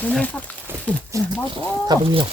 นี่ไงครับคุณคุณเบาโตขับไปนี่หรอก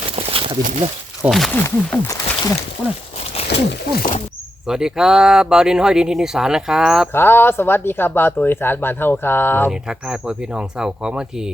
ขับไปดินเนาะโอ้คุณคุณคุณคุณสวัสดีครับบาวดินห้อยดินทินิสานนะครับครับสวัสดีครับบาวตัวอีสานบ้านเฮาครัวับนนี้ทักทายพ่อพี่น้องเศร้าของวันที่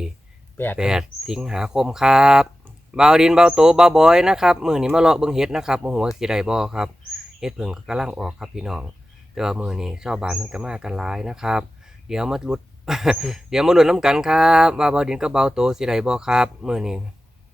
แปด8สิงหาคมครับบาวดินบาวโตบาวบอยนะครับมือนี้มาเลาะเบิ่งเฮ็ดนะครับมือหัวสีไดบอครับเฮ็ดเพิ่งก็กำลังออกครับพี่น้องแต่ว่ามือนี้ชาวบ้านเพิ่นก็มากันหลายนะครับ เดี๋ยวมาลุด เดี๋ยวมาลุ้นน้ำกันครับว่าบาวดินกับบาวโตสีไดบอครับมือนี้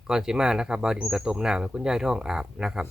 ก่อนสิมานะครับบาวดินก็ต้มน้ำให้คุณยายท้องอาบนะครับ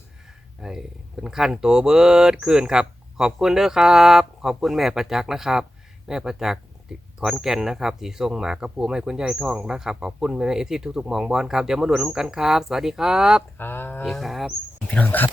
ไอ้เป็นขั้นโตเบิดคืนครับ ขอบคุณเด้อครับ ขอบคุณแม่ประจักษ์นะครับ แม่ประจักษ์ที่ขอนแก่นนะครับที่ส่งหมากระพูให้คุณยายท่องนะครับขอบคุณแม่เอฟซีทุกๆหมองบอลครับเดี๋ยวมาดูน้ำกันครับ สวัสดีครับครัสวัสดีบครับ พี่น้องครับ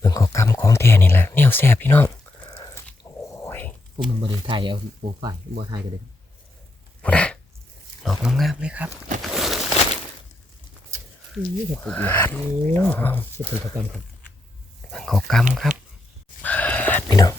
เป็นข้อกรรมของแท้นี่แหละแนวแซ่บพี่น้องโอ้ยพวกมันบริไทยเอาโบไฟโบไทยกันเลยพูดนะดอกงามๆเลยครับนี่จะปลูกเลยโอ้จะเป็นประกันครับเป็นข้อกรรมครับพี่น้อง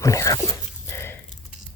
มาเลยครับ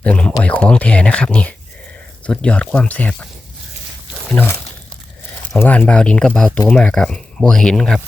เป็นน้ำอ้อยของแท้นะครับ นี่ สุดยอดความแซ่บพี่น้องเมื่อวานบาวดินก็บาวโตมากครับบ่เห็นครับ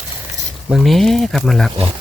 เมืองนี้ครับมันลักออก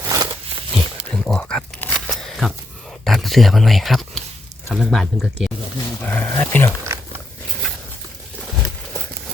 นี่เพิ่งออกครับ ครับ ตัด เสื้อมันไว้ครับทำรักบาทเป็นกระเจี๊ยบอ่าพี่น้อง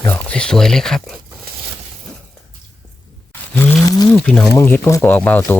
ดอกสวยๆเลยครับอืมพี่น้องมึงเห็ดพวกก็ออกเบาวโต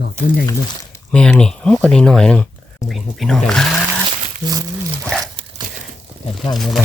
ดอกมันใหญ่เนาะแม่นี่มันก็นิดหน่อยๆหนึงพี่พี่น้องครับแต่ข้างเนี่ยเรา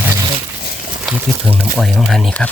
เก็บไปเพิ่งน้ำอ้อยของทันนี่ครับ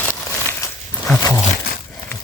ข้าวพอย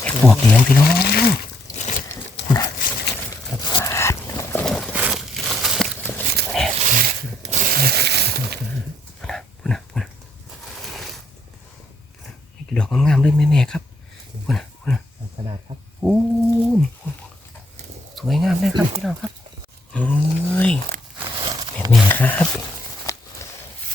เห็ดปวกเหลี้ยงพี่น้องพูดนะพูดนะดอกงามๆเลยแม่ๆครับพูดนะพูดนะ ขนาดครับ โอ้นี่ส วยงามเลยครับพี่น้องครับเฮ้ยแม่ๆครับ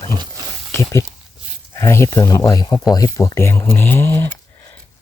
มันเก็บเห็ดหาเห็ดเพิงน้ำอ้อยพ่อพอเห็ดปวกแดงพวกนี้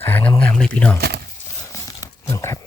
ขางามๆเลยพี่น้องนี่ครับ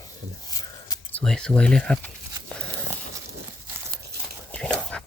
สวยๆเลยครับพี่น้องครับ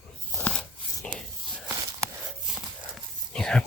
นี่ครับ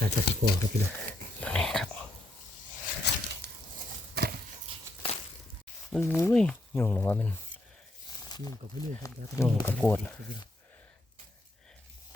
ราคาจะสิบโครับพี่น้องนี่ครับอุ้ยยุงหรอวะมันยุ่งกับพี่นุ่ครับยุ่งกับโกด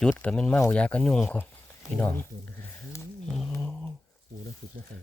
จุดกับมันเมายากันยุงครับพี่น้องปูแล้วสุกแล้วใส่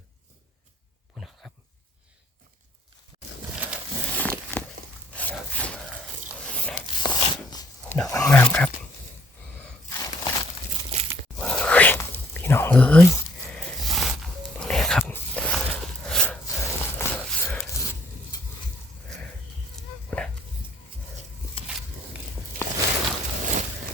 พูดนะครับดอกงามๆครับเฮ้ยพี่น้อง เอ้ยนี่ครับ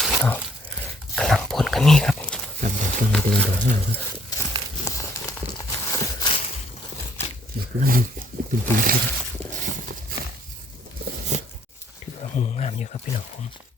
พี่น้องกำลังพ่นกันนี่ครับลำดอกตัวใหญ่ตัวดอกห้าครับเด็กนั่นเป็นปีครับถือว่าหูงามอยู่ครับพี่น้องผม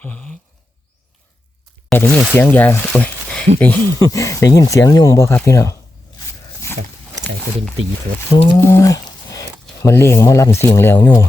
ได้ยินเสียงยางโอ้ยได้ยินได้ยินเสียงยุงบ่ครับพี่น้องใส่จะเป็นตีสดโอ้ยมันเลี้ยงมันรับเสียงแล้วยุง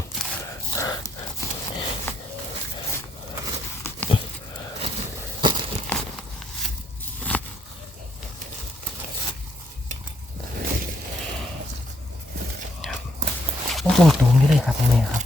ต้องจุ่มตูมนี่เลยครับแม่ครับ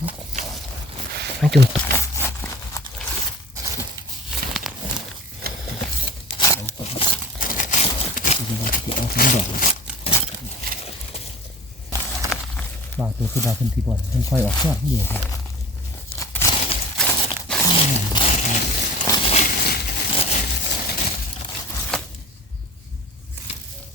ไม่จุ่มตูมเอาทั้งดอกบางตัว คือบางคนทีบ่อนมันค่อยออกยอดเดียวครับ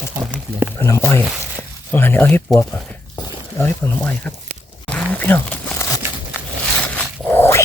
ก็ฟังให้เสียงเพิ่งน้ำอ้อยต้องหันเอาให้ปวกเอาให้เพิ่งน้ำอ้อยครับโอ้พี่น้องโอ้ย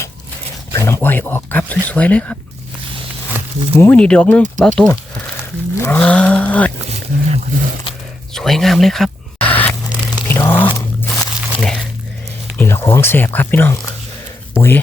เพิ่งน้ำอ้อยออกครับสวยๆเลยครับโอ้ยนี่ดอกหนึงเบ้าตัวสวยงามเลยครับปาด ของแสบครับพี่น้องอุ้ย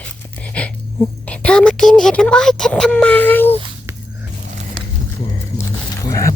เธอมากินเห็ดน้ำอ้อยฉันทำไม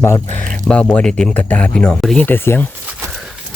เบาเบาบอยได้เต็มกระตาพี่น้องได้ยินแต่เสียง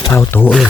เบาโตเอ้ย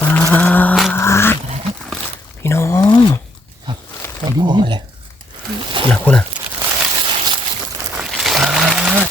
ปาดพี่น้องไอ้ดินนี่แหละคุณน่ะคุณน่ะปาด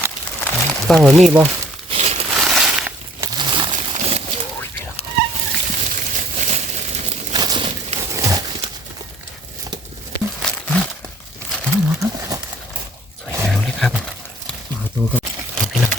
ฟังแบบนี้บ่สวยงามเลยครับ เอาตัวกับ พี่น้อง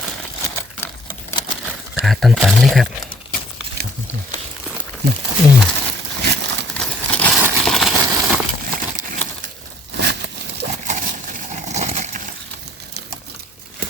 ขาตันๆเลยครับอืม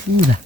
นี่แหละ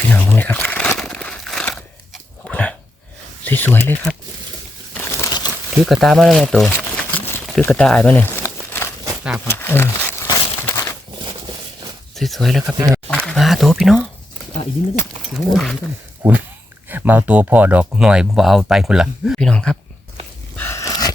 พี่น้องดูนะครับคุณนะสวยๆเลยครับถือกระตามาแล้วไงตัวถือกระตาอายมาเนี่ยตาครับเออสวยๆเลยครับพี่น้องมาตัวพี่น้องอะไอ้ดินนี่ด้วยโอ้โหนี่ก็มาเอาตัวพ่อดอกหน่อยบ่เอาไปคุณละพี่น้องครับ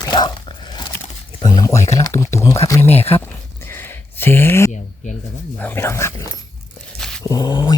พี่น้องเบิ่งน้ำอ้อยกำลังตุ้มๆครับแม่ๆครับ เสร็จเกี่ยวเกี่ยวกับว่ามาพี่น้องครับ โอ้ย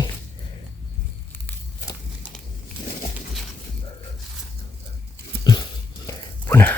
พุ่นนะ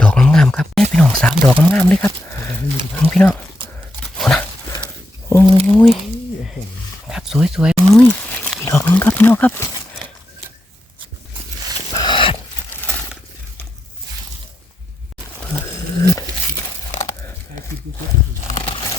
ดอกงามๆครับแม่พี่น้องสามดอกงามๆเลยครับพี่น้องพุ่นนะโอ้ยครับสวยๆอุ้ยอีกดอกนึงครับพี่น้องครับปาด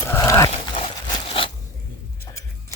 ปาด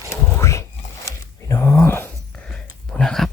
โอ้ยพี่น้องพุ่นนะครับ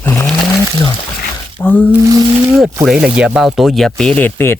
แหม่พี่น้องปืด ผู้ใดละเหยียบเบ้าตัวเหยียบเปเลดเป็ด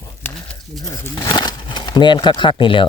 แม่นคักๆนี่แล้ว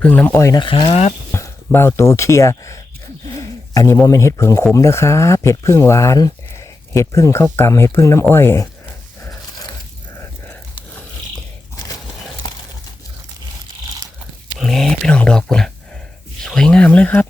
พึ่งน้ำอ้อยนะครับเบ้าโตเคลียอันนี้โมเมนเห็ดผึ่งขมนะครับเห็ดพึ่งหวาน เห็ดพึ่งข้าวกำเห็ดพึ่งน้ำอ้อยนี่พี่น้องดอกปุ่นนะสวยงามเลยครับ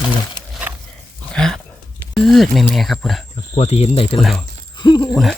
ครับพืดแม่ๆครับปุ่นนะกลัวที่เห็นได้เป็นดอกปุ่นนะ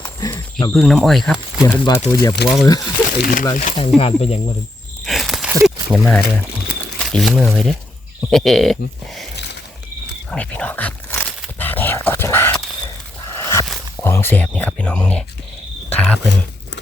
เห็ดพึ่งน้ำอ้อยครับเกี่ยวเป็นบาตัวเหยียบหัวมือไอ้ดินมาทางงานไปอย่างมาเลยอย่ามาเด้อตีมือไว้เด้อพ่อแม่พี่น้องครับปลาแดงก็จะมาครับของเสียบนี่ครับพี่น้องมึงเนี่ยขาเพิ่น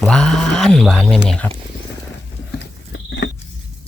หวานหวานแม่ๆครับ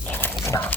นี่ๆพี่น้อง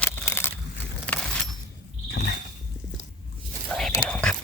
พ่อแม่พี่น้องครับ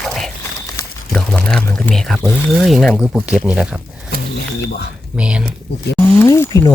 พ่อแม่ดอกบางงามมันก็แม่ ครับ เอ้ยงามคือผู้เก็บนี่แหละครับแม่นี่บ่แมนอื้อพี่โน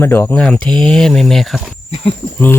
มาดอกงามเท่แม่แม่ๆครับ นี่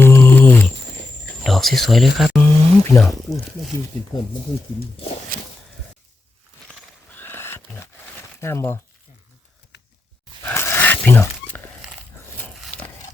ดอกสวยๆเลยครับอื้อพี่โนอุ้ยมันคือกินเพิ่มมันคือกินงามบ่พี่โน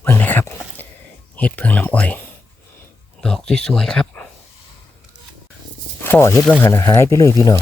เบิ่งเลยครับเฮ็ดเพิงน้ำอ้อยดอกสวยๆครับพ่อเฮ็ดว่างหันหายไปเลยพี่น้อง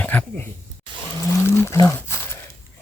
นะครับพี่น้อง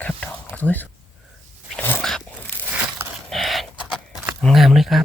ครับดอกสวยๆพี่น้องครับนั่นงามเลยครับ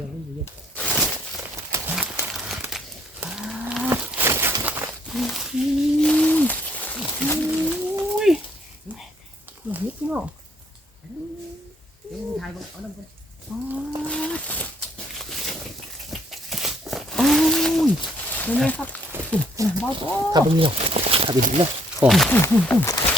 เฮ็ดพี่น้องโอ้ยนี่แม่ครับคุณคุณน่ะเบ้าโตขับไปนี่หรอขับไปดินนะ ขอ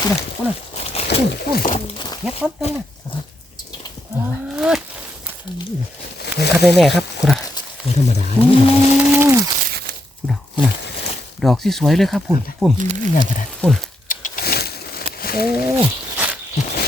คุณน่ะคุณน่ะคุณคุณเฮ็ดครับนั่นน่ะนี่ครับแม่ครับคุณอะไม่ธรรมดาโอ้คุณอะคุณอะดอกที่สวยเลยครับคุณคุณงานขนาดโอ้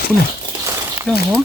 คุณอะดอกหอม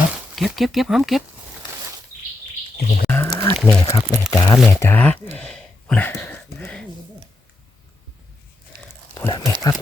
ครับเก็บเก็บเก็บหอมเก็บเดี๋ยวผมครับแม่ครับแม่จ๋าแม่จ๋าคุณอะ พูนแม่ครับ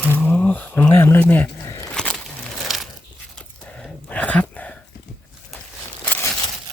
โอ้งามเลยแม่นะครับ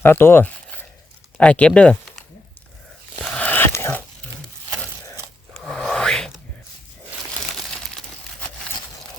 เอาตัวไอ้เก็บเด้อ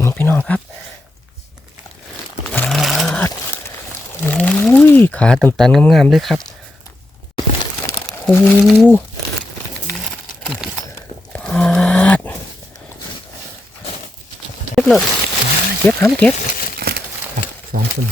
นี่พี่น้องครับโอ้ย ขาตันๆงามๆเลยครับ โอ้ บเลยเก็บครับเก็บสองคน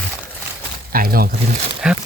อายน้องครับพี่น้องครับ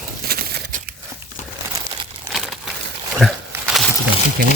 พี่น้องที่แข็ง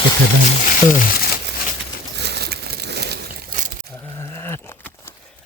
เก็บเถิดได้ไหมเออ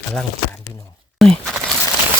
อลังการพี่น้องเฮ้ย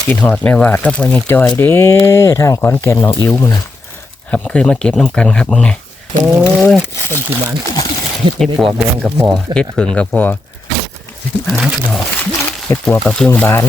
กินหอดแม่วาดก็พอยังจอยเด้ทางขอนแก่นหนองอิ๋วมันนะครับเคยมาเก็บน้ำกันครับมึงไงโอ้ยต้นสีมันเฮ็ดปวกแดงกับพอเฮ็ดผึ่งกับพอ ครับพี่น้องเฮ็ดปวกกับพึ่งบาน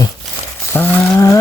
ปา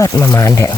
ดมามานแถง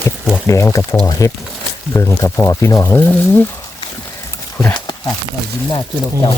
เฮ็ดปวกแดงกับพอเฮ็ดผึ่งกับพอพี่น้องเอ้ยพูดนะอะเรายิ้มหน้าชื่อนกเจ้า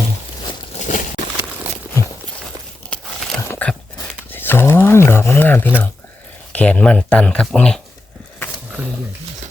ครับสองดอกงามๆพี่น้องแขนมันตันครับว่าไงไปเรื่อยๆ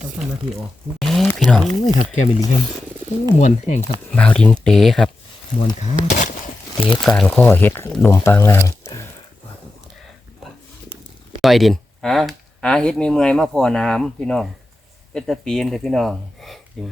ต้องทำหน้าที่ออกเอ๊ะพี่น้องโอ้ยครับแกเป็นดีครับโอ้มวนแห้งครับบาวดินเต๋ครับมวนครับเต๋การข้อเฮ็ดหลุมปลางางต่อยดินหาหาเฮ็ดไม่เมื่อยมาพอน้ำพี่น้องเป็นตะปีนเลยพี่น้องอยู่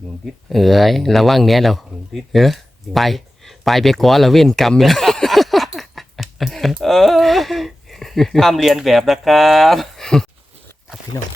อยู่ดิดเอ้ยระวังเนี้ยเราอยู่ดิดเออไป ไปไปก้อนเราเว้นกรรมนะเออห้ามเรียนแบบนะครับ ครับพี่น้อง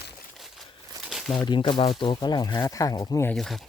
บาดินกับเบาวโตกำลังหาทางออกเมียอยู่ครับ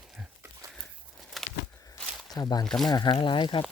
ชาวบ้านก็มาหาร้ายครับ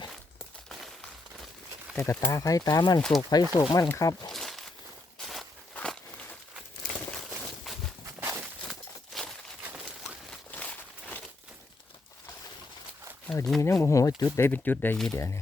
แต่กระตาไฟตามันโศกไฟโศกมันครับเออดีนะบ่ฮู้ว่าจุดใดเป็นจุดใดอยู่เดี๋ยวนี้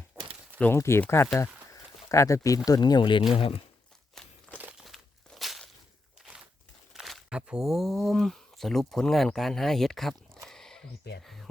หลงถีบคาดตะคาดตะปีนต้นเงี้ยวเรียนอยู่ครับ ครับผมสรุปผลงานการหาเห็ดครับ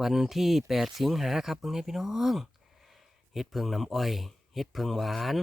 วันที่8สิงหาครับเพิ่งนี้พี่น้องเห็ดเพิงน้ำอ้อยเห็ดเพิงหวาน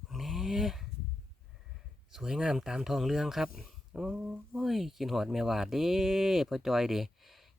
เพิ่งนี้สวยงามตามท้องเรื่องครับ โอ้ยกินหอดแม่หวาดเด้พอจอยเด้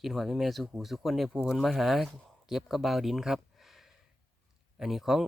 กินหอดแม่แม่สุขูสุขคนได้ผู้คนมาหา เก็บกับบาวดินครับ อันนี้ของ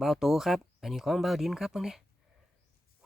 บาวโตครับ อันนี้ของบาวดินครับเพิ่งนี้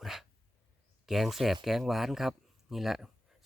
นะแกงแสบแกงหวานครับ นี่แหละ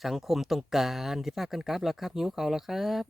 สังคมต้องการที่พากันกลับแล้วครับ หิวเขาวแล้วครับ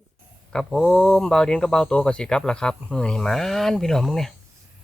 ครับผมเบาเดียนกับเบาโตกับสิกลับแล้วครับเฮ้ยหมันพี่น้องมึงเนี่ย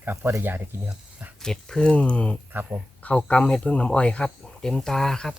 ครับพ่อได้ยาได้กินครับเห็ดพึ่งครับผมเข้าวกำเห็ดพึ่งน้ำอ้อยครับ เต็มตาครับ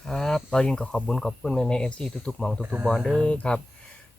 ครับเบาเดียนก็ขอบบุญขอบคุณแม่แม่เอฟซีทุกๆหมองทุกๆบอลเด้อครับ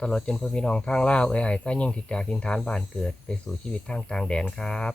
ตลอดจนพ่อพี่น้องทางลาวเอ้ยไอ้ก็ยังติดจากทินฐานบ้านเกิดไปสู่ชีวิตทางต่างแดนครับ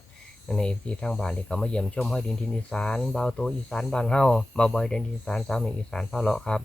ในเอฟซีทางบ้านที่เขามาเยี่ยมชมห้อยดินทินอีสานเบาตัวอีสานบ้านเฮาเบาบอยดินอีสานสาวเหนืออีสานผ้าเลาะครับ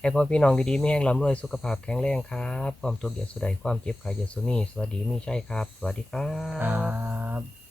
ให้พ่อพี่น้องดีๆไม่แห้งลำรวยสุขภาพแข็งแรงครับ ความทุกข์อย่าสุดใดความเจ็บไข้อย่าสุนีสวัสดีมีใช่ครับ สวัสดีครับ